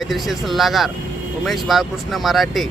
कायदेशीर सल्लागार उमेश बाळकृष्ण मराठे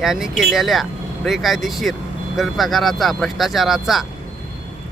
यांनी केलेल्या बेकायदेशीर गैरप्रकाराचा भ्रष्टाचाराचा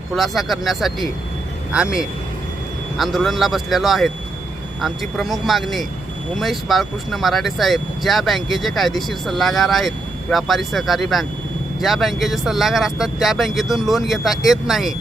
खुलासा करण्यासाठी आम्ही आंदोलनाला बसलेलो आहेत. आमची प्रमुख मागणी उमेश बाळकृष्ण मराठे साहेब ज्या बँकेचे कायदेशीर सल्लागार आहेत व्यापारी सहकारी बँक ज्या बँकेचे सल्लागार असतात त्या बँकेतून लोन घेता येत नाही.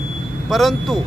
परंतु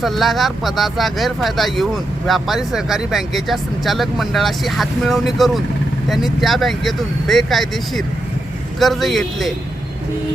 सल्लागार पदाचा गैरफायदा घेऊन व्यापारी सहकारी बँकेच्या संचालक मंडळाशी हातमिळवणी करून त्यांनी त्या बँकेतून बेकायदेशीर कर्ज घेतले.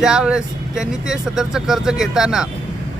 त्यावेळेस त्यांनी ते सदरचं कर्ज घेताना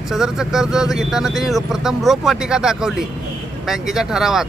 सदरचं कर्ज घेताना त्यांनी प्रथम रोपवाटिका दाखवली बँकेच्या ठरावात.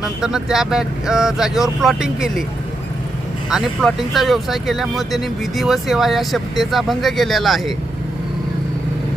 नंतरनं त्या बँक जागेवर प्लॉटिंग केली. आणि प्लॉटिंगचा व्यवसाय केल्यामुळे त्यांनी विधी व सेवा या शब्देचा भंग केलेला आहे.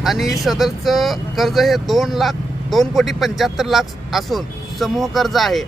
आणि सदरचं कर्ज हे दोन लाख दोन कोटी पंच्याहत्तर लाख असून समूह कर्ज आहे.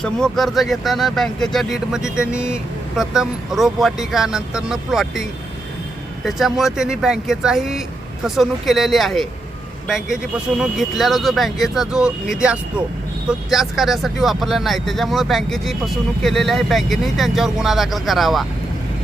समूह कर्ज घेताना बँकेच्या डीडमध्ये त्यांनी प्रथम रोपवाटिका नंतरनं प्लॉटिंग त्याच्यामुळे त्यांनी बँकेचाही फसवणूक केलेली आहे. बँकेची फसवणूक घेतल्याला जो बँकेचा जो निधी असतो तो त्याच कार्यासाठी वापरला नाही. त्याच्यामुळे बँकेची फसवणूक केलेली आहे. बँकेनेही त्यांच्यावर गुन्हा दाखल करावा.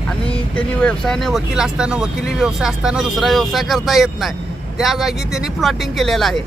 आणि त्यांनी व्यवसायाने वकील असताना वकिली व्यवसाय असताना दुसरा व्यवसाय करता येत नाही. त्या जागी त्यांनी प्लॉटिंग केलेलं आहे.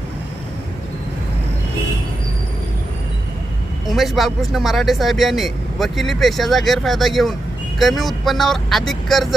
उमेश बालकृष्ण मराठे साहेब यांनी वकिली पेशाचा गैरफायदा घेऊन कमी उत्पन्नावर अधिक कर्ज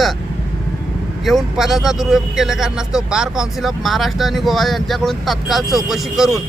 घेऊन पदाचा दुरुपयोग केल्या कारणास्तव बार काउन्सिल ऑफ महाराष्ट्र आणि गोवा यांच्याकडून तात्काळ चौकशी करून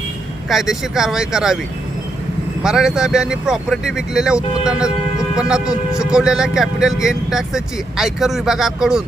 कायदेशीर कारवाई करावी. मराठे साहेब यांनी प्रॉपर्टी विकलेल्या उत्पन्ना उत्पन्नातून चुकवलेल्या कॅपिटल गेन टॅक्सची आयकर विभागाकडून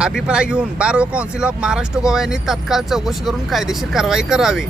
अभिप्राय घेऊन बार व काउन्सिल ऑफ महाराष्ट्र गोवा यांनी तात्काळ चौकशी करून कायदेशीर कारवाई करावी.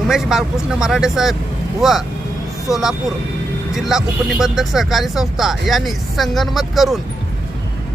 उमेश बालकृष्ण मराठे साहेब व सोलापूर जिल्हा उपनिबंधक सहकारी संस्था यांनी संगनमत करून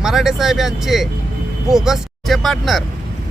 मराठे साहेब यांचे बोगसचे पार्टनर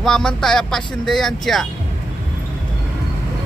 वामन तायाप्पा शिंदे यांच्या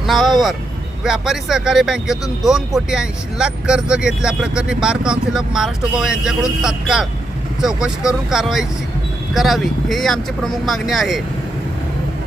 नावावर व्यापारी सहकारी बँकेतून दोन कोटी ऐंशी लाख कर्ज घेतल्याप्रकरणी bar council of Maharashtra Goa यांच्याकडून तात्काळ चौकशी करून कारवाईची करावी हेही आमची प्रमुख मागणी आहे.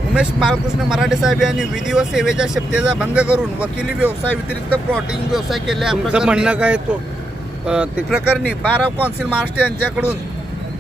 उमेश बालकृष्ण मराठे साहेब यांनी विधी व सेवेच्या शब्देचा भंग करून वकिली व्यवसाय व्यतिरिक्त प्लॉटिंग व्यवसाय केल्या म्हणणं काय तो? प्रकरणी बार ऑफ काउन्सिल महाराष्ट्र यांच्याकडून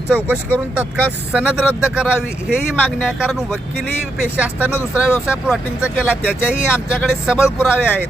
चौकशी करून तत्काळ सनद रद्द करावी हेही मागणी आहे. कारण वकिली पेशा असताना दुसरा व्यवसाय प्लॉटिंगचा केला त्याच्याही आमच्याकडे सबळ पुरावे आहेत.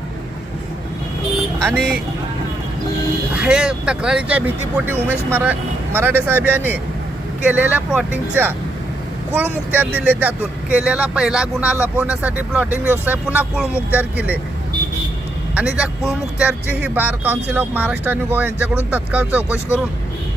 आणि हे तक्रारीच्या भीतीपोटी उमेश मरा मराठे साहेब यांनी केलेल्या प्लॉटिंगच्या कुळमुक्त्यात दिले त्यातून. केलेला पहिला गुन्हा लपवण्यासाठी प्लॉटिंग व्यवसाय पुन्हा कुळमुक्त्यार केले. आणि त्या कुळमुक्त्यारची ही बार काउन्सिल ऑफ महाराष्ट्र आणि गोवा यांच्याकडून तत्काळ चौकशी करून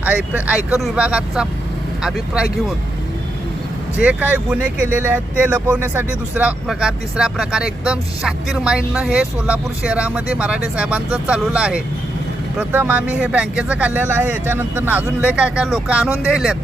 आय आयकर विभागाचा अभिप्राय घेऊन जे काही गुन्हे केलेले आहेत ते लपवण्यासाठी दुसरा प्रकार तिसरा प्रकार एकदम शातीर माइंडनं हे सोलापूर शहरामध्ये मराठे साहेबांचं चालवलं आहे. प्रथम आम्ही हे बँकेचं काढलेलं आहे. याच्यानंतर अजून लय काय काय लोक आणून द्यायलेत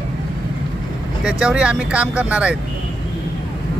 त्याच्यावरही आम्ही काम करणार आहेत.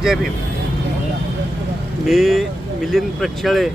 जय भीम. मी मिलिंद प्रक्षाळे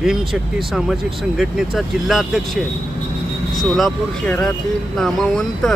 भीमशक्ती सामाजिक संघटनेचा जिल्हा अध्यक्ष आहे. सोलापूर शहरातील नामवंत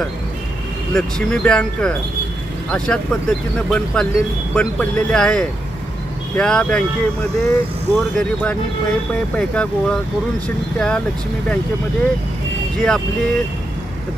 लक्ष्मी बँक अशाच पद्धतीनं बंद पाडलेली बंद पडलेले आहे. त्या बँकेमध्ये गोरगरिबांनी पै पै पैका गोळा करून शिन त्या लक्ष्मी बँकेमध्ये जी आपली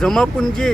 जमापुंजी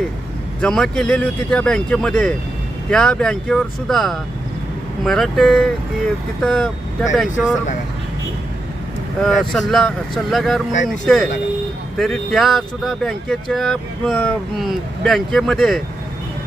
जमा केलेली होती त्या बँकेमध्ये. त्या बँकेवर सुद्धा मराठे तिथं त्या बँकेवर सल्ला सल्लागार म्हणून होते. तरी त्या सुद्धा बँकेच्या बँकेमध्ये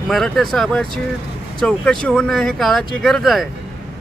मराठे साहेबाची चौकशी होणं हे काळाची गरज आहे.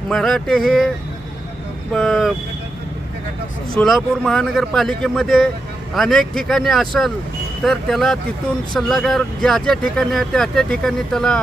मराठे हे सोलापूर महानगरपालिकेमध्ये अनेक ठिकाणी असेल तर त्याला तिथून सल्लागार ज्या ज्या ठिकाणी आहे त्या त्या ठिकाणी त्याला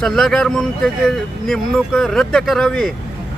सल्लागार म्हणून त्याची नेमणूक रद्द करावी.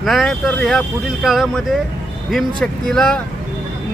नाही तर ह्या पुढील काळामध्ये भीमशक्तीला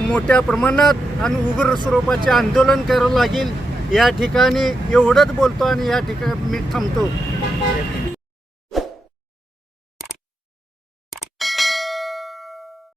मोठ्या प्रमाणात आणि उग्र स्वरूपाचे आंदोलन करावं लागेल. या ठिकाणी एवढंच बोलतो आणि या ठिकाणी मी थांबतो.